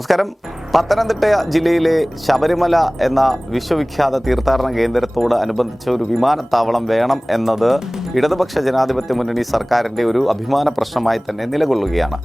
നമസ്കാരം. പത്തനംതിട്ട ജില്ലയിലെ ശബരിമല എന്ന വിശ്വവിഖ്യാത തീർത്ഥാടന കേന്ദ്രത്തോട് അനുബന്ധിച്ച ഒരു വിമാനത്താവളം വേണം എന്നത് ഇടതുപക്ഷ ജനാധിപത്യ മുന്നണി സർക്കാരിന്റെ ഒരു അഭിമാന പ്രശ്നമായി തന്നെ നിലകൊള്ളുകയാണ്.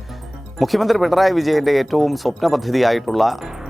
മുഖ്യമന്ത്രി പിണറായി വിജയന്റെ ഏറ്റവും സ്വപ്ന പദ്ധതിയായിട്ടുള്ള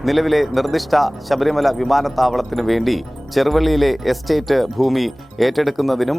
നിലവിലെ നിർദ്ദിഷ്ട ശബരിമല വിമാനത്താവളത്തിനു വേണ്ടി ചെറുവള്ളിയിലെ എസ്റ്റേറ്റ് ഭൂമി ഏറ്റെടുക്കുന്നതിനും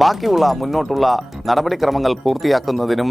ബാക്കിയുള്ള മുന്നോട്ടുള്ള നടപടിക്രമങ്ങൾ പൂർത്തിയാക്കുന്നതിനും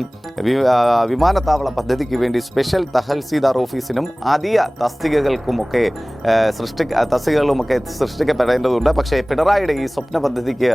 വിമാനത്താവള പദ്ധതിക്ക് വേണ്ടി സ്പെഷ്യൽ തഹൽസീദാർ ഓഫീസിനും അധിക തസ്തികകൾക്കുമൊക്കെ സൃഷ്ടി തസ്തികകളുമൊക്കെ സൃഷ്ടിക്കപ്പെടേണ്ടതുണ്ട്. പക്ഷേ പിണറായിയുടെ ഈ സ്വപ്ന പദ്ധതിക്ക്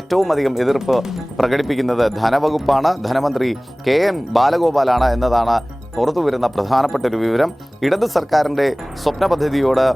ഏറ്റവും അധികം എതിർപ്പ് പ്രകടിപ്പിക്കുന്നത് ധനവകുപ്പാണ്. ധനമന്ത്രി കെ എൻ ബാലഗോപാലാണ് എന്നതാണ് പുറത്തു വരുന്ന പ്രധാനപ്പെട്ട ഒരു വിവരം ഇടത് സർക്കാരിന്റെ സ്വപ്ന പദ്ധതിയോട്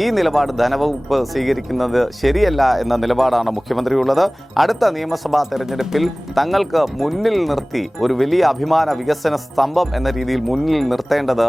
ഈ നിലപാട് ധനവകുപ്പ് സ്വീകരിക്കുന്നത് ശരിയല്ല എന്ന നിലപാടാണ് മുഖ്യമന്ത്രിയുള്ളത്. അടുത്ത നിയമസഭാ തെരഞ്ഞെടുപ്പിൽ തങ്ങൾക്ക് മുന്നിൽ നിർത്തി ഒരു വലിയ അഭിമാന വികസന സ്തംഭം എന്ന രീതിയിൽ മുന്നിൽ നിർത്തേണ്ടത്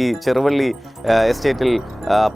ഈ ചെറുവള്ളി എസ്റ്റേറ്റിൽ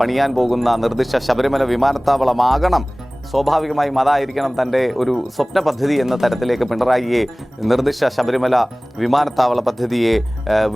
പണിയാൻ പോകുന്ന നിർദ്ദിഷ്ട ശബരിമല വിമാനത്താവളമാകണം സ്വാഭാവികമായും അതായിരിക്കണം തന്റെ ഒരു സ്വപ്ന പദ്ധതി എന്ന തരത്തിലേക്ക് പിണറായിയെ നിർദ്ദിഷ്ട ശബരിമല വിമാനത്താവള പദ്ധതിയെ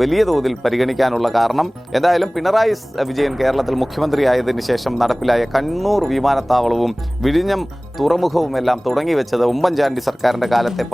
വലിയ തോതിൽ പരിഗണിക്കാനുള്ള കാരണം. എന്തായാലും പിണറായി വിജയൻ കേരളത്തിൽ മുഖ്യമന്ത്രിയായതിനു ശേഷം നടപ്പിലായ കണ്ണൂർ വിമാനത്താവളവും വിഴിഞ്ഞം തുറമുഖവും എല്ലാം തുടങ്ങി വെച്ചത് ഉമ്മൻചാണ്ടി സർക്കാരിന്റെ കാലത്തെ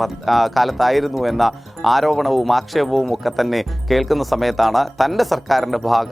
കാലത്തായിരുന്നു എന്ന ആരോപണവും ആക്ഷേപവും ഒക്കെ തന്നെ കേൾക്കുന്ന സമയത്താണ് തന്റെ സർക്കാരിന്റെ ഭാഗ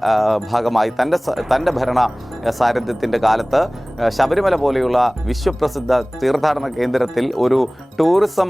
ഭാഗമായി തന്റെ തന്റെ ഭരണ സാരഥ്യത്തിന്റെ കാലത്ത് ശബരിമല പോലെയുള്ള വിശ്വപ്രസിദ്ധ തീർത്ഥാടന കേന്ദ്രത്തിൽ ഒരു ടൂറിസം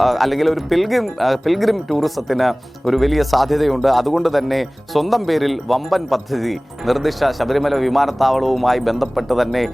അല്ലെങ്കിൽ ഒരു പിൽഗ്രിം പിൽഗ്രിം ടൂറിസത്തിന് ഒരു വലിയ സാധ്യതയുണ്ട്. അതുകൊണ്ട് തന്നെ സ്വന്തം പേരിൽ വമ്പൻ പദ്ധതി നിർദ്ദിഷ്ട ശബരിമല വിമാനത്താവളവുമായി ബന്ധപ്പെട്ട് തന്നെ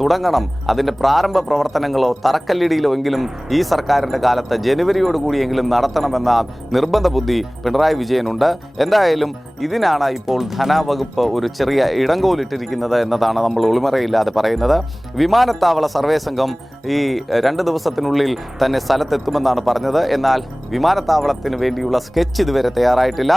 തുടങ്ങണം. അതിന്റെ പ്രാരംഭ പ്രവർത്തനങ്ങളോ തറക്കല്ലിടിയിലോ എങ്കിലും ഈ സർക്കാരിന്റെ കാലത്ത് ജനുവരിയോടുകൂടിയെങ്കിലും നടത്തണമെന്ന നിർബന്ധ ബുദ്ധി പിണറായി വിജയനുണ്ട്. എന്തായാലും ഇതിനാണ് ഇപ്പോൾ ധനവകുപ്പ് ഒരു ചെറിയ ഇടങ്കോലിട്ടിരിക്കുന്നത് എന്നതാണ് നമ്മൾ ഒളിമറയില്ലാതെ പറയുന്നത്. വിമാനത്താവള സർവേ സംഘം ഈ രണ്ട് ദിവസത്തിനുള്ളിൽ തന്നെ സ്ഥലത്തെത്തുമെന്നാണ് പറഞ്ഞത്. എന്നാൽ വിമാനത്താവളത്തിന് വേണ്ടിയുള്ള സ്കെച്ച് ഇതുവരെ തയ്യാറായിട്ടില്ല.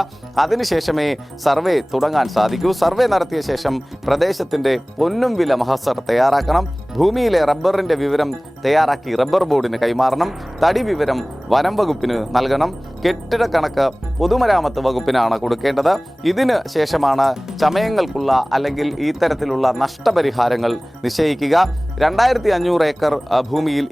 അതിനുശേഷമേ സർവേ തുടങ്ങാൻ സാധിക്കൂ. സർവേ നടത്തിയ ശേഷം പ്രദേശത്തിന്റെ പൊന്നും വില മഹസർ തയ്യാറാക്കണം. ഭൂമിയിലെ റബ്ബറിന്റെ വിവരം തയ്യാറാക്കി റബ്ബർ ബോർഡിന് കൈമാറണം. തടി വിവരം വനം വകുപ്പിന് നൽകണം. കെട്ടിട കണക്ക് പൊതുമരാമത്ത് വകുപ്പിനാണ് കൊടുക്കേണ്ടത്. ഇതിന് ശേഷമാണ് ചമയങ്ങൾക്കുള്ള അല്ലെങ്കിൽ ഈ തരത്തിലുള്ള നഷ്ടപരിഹാരങ്ങൾ നിശ്ചയിക്കുക. രണ്ടായിരത്തി അഞ്ഞൂറ് ഏക്കർ ഭൂമിയിൽ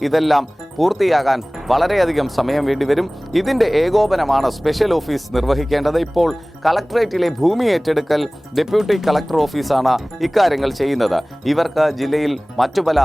ഇതെല്ലാം പൂർത്തിയാകാൻ വളരെയധികം സമയം വേണ്ടിവരും. ഇതിന്റെ ഏകോപനമാണ് സ്പെഷ്യൽ ഓഫീസ് നിർവഹിക്കേണ്ടത്. ഇപ്പോൾ കളക്ടറേറ്റിലെ ഭൂമി ഏറ്റെടുക്കൽ ഡെപ്യൂട്ടി കളക്ടർ ഓഫീസാണ് ഇക്കാര്യങ്ങൾ ചെയ്യുന്നത്. ഇവർക്ക് ജില്ലയിൽ മറ്റു പല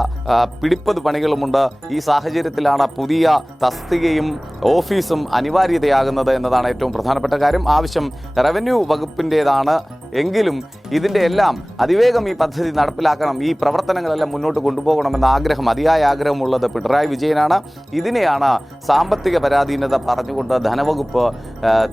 പിടിപ്പത് പണികളുമുണ്ട്. ഈ സാഹചര്യത്തിലാണ് പുതിയ തസ്തികയും ഓഫീസും അനിവാര്യതയാകുന്നത് എന്നതാണ് ഏറ്റവും പ്രധാനപ്പെട്ട കാര്യം. ആവശ്യം റവന്യൂ വകുപ്പിന്റേതാണ്. എങ്കിലും ഇതിന്റെ എല്ലാം അതിവേഗം ഈ പദ്ധതി നടപ്പിലാക്കണം. ഈ പ്രവർത്തനങ്ങളെല്ലാം മുന്നോട്ട് കൊണ്ടുപോകണമെന്ന ആഗ്രഹം അതിയായ ആഗ്രഹമുള്ളത് പിണറായി വിജയനാണ്. ഇതിനെയാണ് സാമ്പത്തിക പരാധീനത പറഞ്ഞുകൊണ്ട് ധനവകുപ്പ്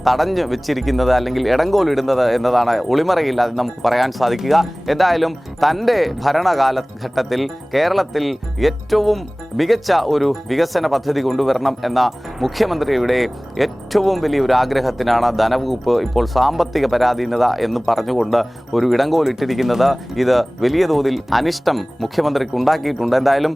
തടഞ്ഞു വെച്ചിരിക്കുന്നത് അല്ലെങ്കിൽ ഇടങ്കോലിടുന്നത് എന്നതാണ് ഒളിമറയില്ലാതെ നമുക്ക് പറയാൻ സാധിക്കുക. എന്തായാലും തന്റെ ഭരണകാലഘട്ടത്തിൽ കേരളത്തിൽ ഏറ്റവും മികച്ച ഒരു വികസന പദ്ധതി കൊണ്ടുവരണം എന്ന മുഖ്യമന്ത്രിയുടെ ഏറ്റവും വലിയ ഒരു ആഗ്രഹത്തിനാണ് ധനവകുപ്പ് ഇപ്പോൾ സാമ്പത്തിക പരാധീനത എന്ന് പറഞ്ഞുകൊണ്ട് ഒരു ഇടങ്കോൽ ഇട്ടിരിക്കുന്നത്. ഇത് വലിയ തോതിൽ അനിഷ്ടം മുഖ്യമന്ത്രിക്ക് ഉണ്ടാക്കിയിട്ടുണ്ട്. എന്തായാലും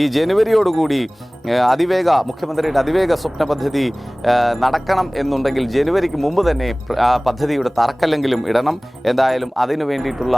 ഈ ജനുവരിയോടുകൂടി അതിവേഗ മുഖ്യമന്ത്രിയുടെ അതിവേഗ സ്വപ്ന പദ്ധതി നടക്കണം എന്നുണ്ടെങ്കിൽ ജനുവരിക്ക് മുമ്പ് തന്നെ പദ്ധതിയുടെ തറക്കല്ലെങ്കിലും ഇടണം. എന്തായാലും അതിനു വേണ്ടിയിട്ടുള്ള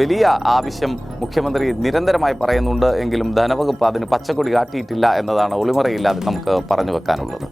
വലിയ ആവശ്യം മുഖ്യമന്ത്രി നിരന്തരമായി പറയുന്നുണ്ട്. എങ്കിലും ധനവകുപ്പ് അതിന് പച്ചക്കൊടി കാട്ടിയിട്ടില്ല എന്നതാണ് ഒളിമറയില്ലാതെ നമുക്ക് പറഞ്ഞു വെക്കാനുള്ളത്.